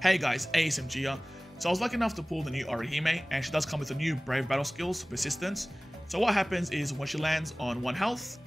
Hey guys, ASMG here. So I was lucky enough to pull the new Orihime, and she does come with a new Brave Battle skills, Persistence. So what happens is when she lands on 1 health,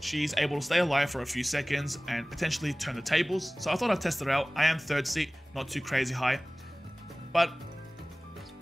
she's able to stay alive for a few seconds and potentially turn the tables. So I thought I'd test it out. I am third seat, not too crazy high. But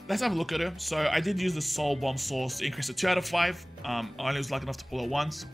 let's have a look at her. So I did use the Soul Bomb source to increase it 2 out of 5. Um, I only was lucky enough to pull it once.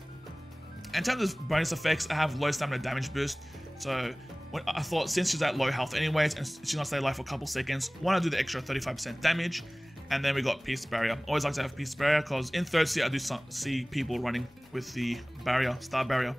In terms of bonus effects, I have low stamina damage boost. So when, I thought since she's at low health anyways, and she's gonna stay alive for a couple seconds, why not do the extra 35% damage? And then we got Peace Barrier. Always like to have Peace Barrier because in third seat I do see people running with the barrier, Star Barrier.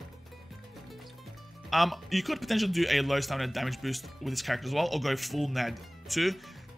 Um, you could potentially do a low stamina damage boost with this character as well, or go full NAD too.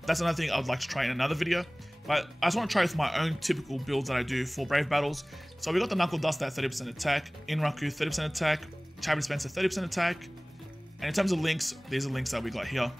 That's another thing I would like to try in another video. But I just want to try with my own typical builds that I do for Brave Battles. So we got the Knuckle Dust at 30% attack, Enraku 30% attack, Chabby Spencer 30% attack. And in terms of links, these are links that we got here.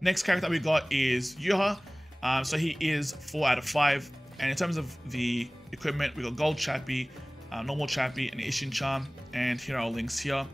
Next character we got is Yuha. Um, so he is 4 out of 5. And in terms of the equipment, we got Gold Chappy, uh, Normal Chappy, and Isshin Charm. And here are our links here.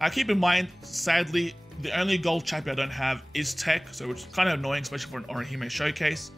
Uh, keep in mind, sadly, the only Gold Chappy I don't have is Tech, so it's kind of annoying, especially for an Orihime showcase.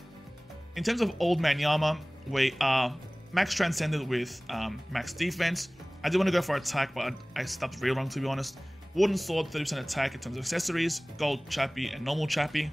In terms of Old Man Yama, we are max transcended with um, max defense. I did want to go for attack, but I, stopped real wrong to be honest. Wooden Sword, 30% attack in terms of accessories, Gold Chappy, and Normal Chappy.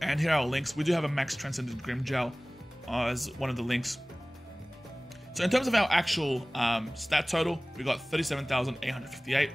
And here are our links. We do have a max transcended Grimmjow uh, as one of the links. So in terms of our actual um, stat total, we got 37,858.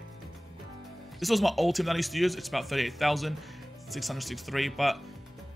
This was my old team that I used to use. It's about 38,663, but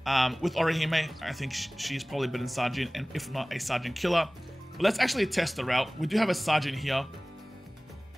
um, with Orihime, I think she's probably better than Sajin, and if not a Sajin killer. But let's actually test her out. We do have a Sajin here.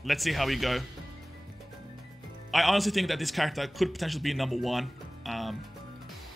Let's see how we go. I honestly think that this character could potentially be number one. Um,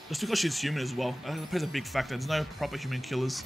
just because she's human as well. That plays a big factor. There's no proper human killers.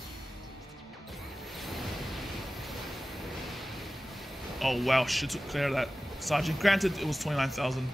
Oh wow, she took care of that. Sajin, granted it was 29,000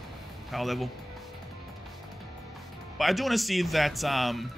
power level. But I do want to see that um,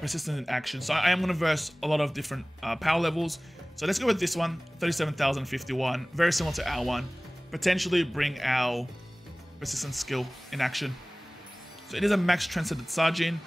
persistent in action. So I am going to verse a lot of different uh, power levels. So let's go with this one, 37,051. Very similar to our one. Potentially bring our persistent skill in action. So it is a max transcended Sajin.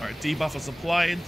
Alright, debuff is applied.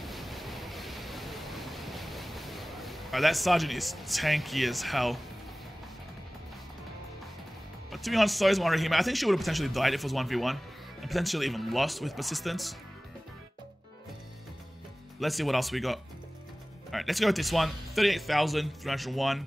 Alright, that Sajin is tanky as hell. But to be honest, so is Orihime. I think she would have potentially died if it was 1v1. And potentially even lost with persistence. Let's see what else we got. Alright, let's go with this one. 38,301.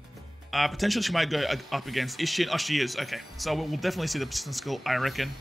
Uh, potentially she might go up against Isshin. Oh, she is. Okay. So we'll definitely see the persistence skill, I reckon.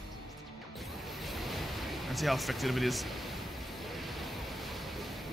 And see how effective it is.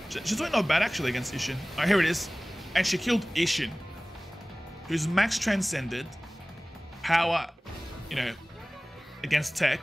She's doing not bad actually against Isshin. Alright, here it is. And she killed Isshin. Who's max transcended. Power you know, against Tech.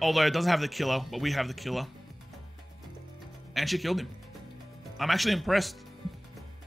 Although it doesn't have the killer, but we have the killer. And she killed him. I'm actually impressed.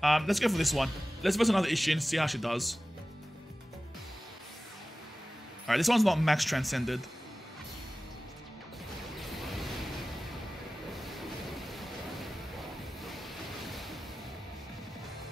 Um, let's go for this one. Let's put another issue and see how she does. Alright, this one's not max transcended.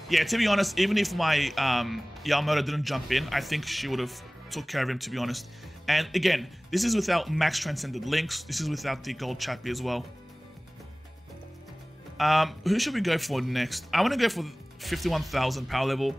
Yeah, to be honest, even if my um, Yamamoto didn't jump in, I think she would have took care of him, to be honest. And again, this is without max transcended links. This is without the gold chappy as well. Um, who should we go for next? I want to go for 51,000 power level.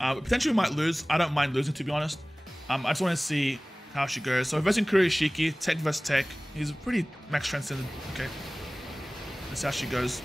Uh, potentially we might lose. I don't mind losing, to be honest. Um, I just want to see how she goes. So versing Kurosaki, Tech vs Tech. He's pretty max transcended. Okay. Let's see how she goes.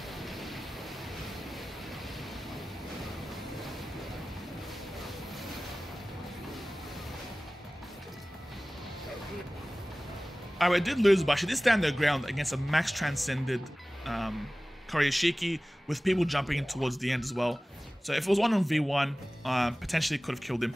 Alright, I did lose, but she did stand their ground against a max transcended um, Kurosaki with people jumping in towards the end as well. So if it was one on V1, uh, potentially could have killed him.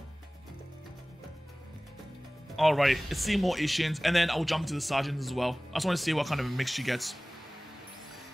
Alrighty, let's see more Isshins, and then I'll jump into the Sajins as well. I just want to see what kind of a mix she gets.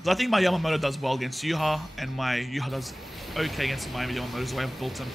I think my Yamamoto does well against Yuha, and my Yuha does okay against my Yamamoto, the way I've built him.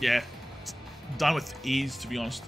Yeah, done with ease, to be honest.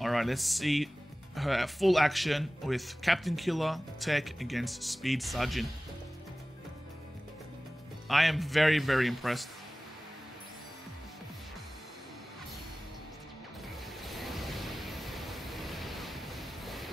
Alright, let's see her full action with Captain Killer Tech against Speed Sajin. I am very, very impressed.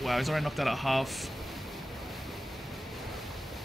Wow, he's already knocked out at half.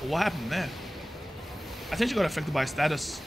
What happened there? I think she got affected by status.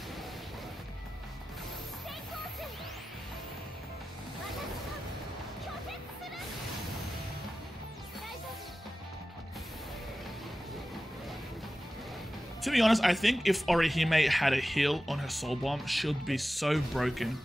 To be honest, I think if Orihime had a heal on her Soul Bomb, she'd be so broken.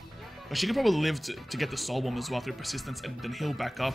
But she could probably live to, to get the Soul Bomb as well through Persistence and then heal back up.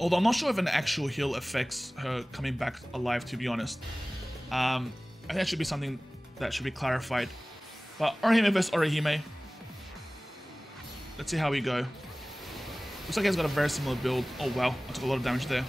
Although I'm not sure if an actual heal affects her coming back alive, to be honest. Um, I think that should be something that should be clarified. But Orihime vs Orihime. Let's see how we go. Looks like he's got a very similar build. Oh wow, I took a lot of damage there.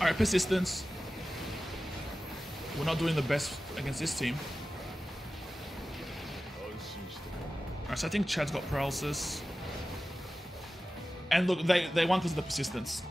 Alright, persistence. We're not doing the best against this team. Alright, so I think Chad's got paralysis. And look, they, they won because of the persistence.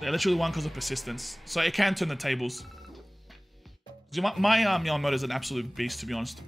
They literally won because of persistence. So it can turn the tables. My, my um, is an absolute beast, to be honest.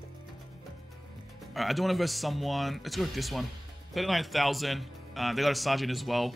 Alright, I do want to verse someone. Let's go with this one. 39,000. Uh, they got a Sajin as well.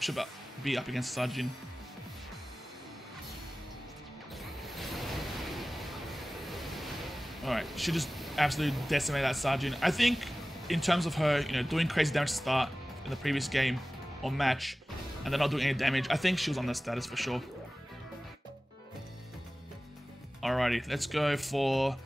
Should be up against Sajin. Alright, she just absolutely decimated that Sajin. I think in terms of her, you know, doing crazy damage to start in the previous game or match, and then not doing any damage, I think she was on that status for sure. Alrighty, let's go for...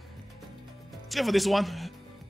Let's go for this one.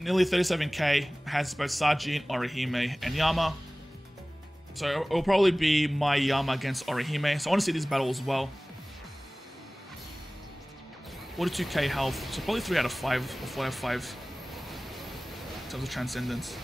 Nearly 37k, has both Sajin, Orihime, and Yama. So it'll probably be my Yama against Orihime. So I want to see this battle as well. 42k health, so probably 3 out of 5 or 4 out of 5 in terms of Transcendence.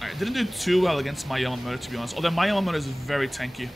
Alright, didn't do too well against my Yamamoto to be honest, although my Yamamoto is very tanky.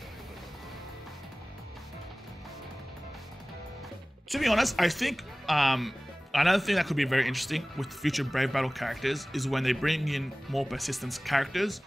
To be honest, I think um, another thing that could be very interesting with future Brave Battle characters is when they bring in more persistence characters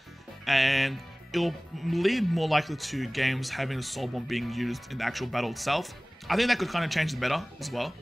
and it'll lead more likely to games having a Soul Bomb being used in the actual battle itself. I think that could kind of change the meta as well.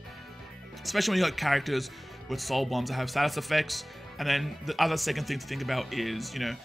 Especially when you got characters with soul bombs that have status effects. And then the other second thing to think about is, you know,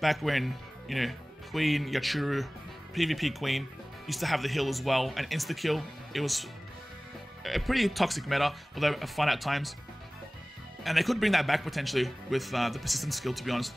back when, you know, Queen, Yachiru, PvP Queen used to have the heal as well, and insta-kill. It was a pretty toxic meta, although fun at times. And they could bring that back potentially with uh, the persistent skill, to be honest.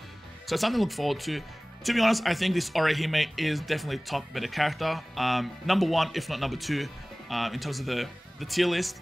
So something to look forward to. To be honest, I think this Orihime is definitely top meta character. Um, number one, if not number two, um, in terms of the, the tier list.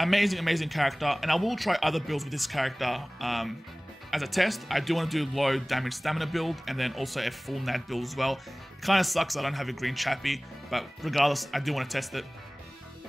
Amazing, amazing character, and I will try other builds with this character um, as a test. I do want to do low damage stamina build, and then also a full nat build as well. Kind of sucks I don't have a green chappy, but regardless, I do want to test it.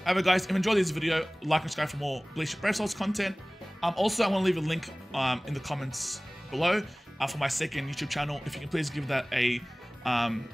However, guys, if you enjoyed this video, like and subscribe for more Bleach Brave Souls content. Um, also, I want to leave a link um, in the comments below uh, for my second YouTube channel. If you can please give that a um,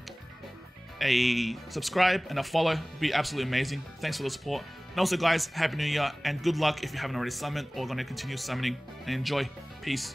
a subscribe and a follow would be absolutely amazing. Thanks for the support. And also guys, Happy New Year and good luck if you haven't already summoned or going to continue summoning and enjoy. Peace.